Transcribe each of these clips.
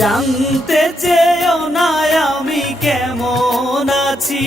জানতে চেয়েও না আমি কেমন আছি।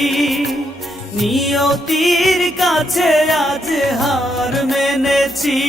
নিয়তির কাছে আজ হার মেনেছি।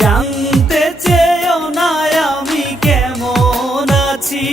জানতে চেয়েও না আমি কেমন আছি।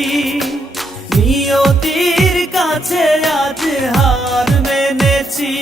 নিয়তির কাছে আজ হার মেনেছি।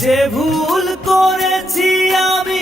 যে ভুল করেছি আমি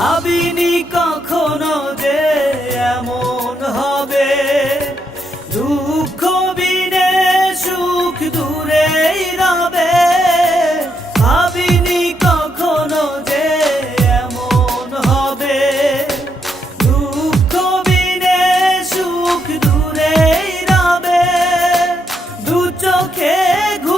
ভাবিনি কখনো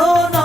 কেহ নয়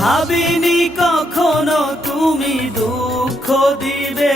ভাবিনি কখনো তুমি দুঃখ দিবে।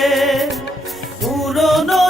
পুরনো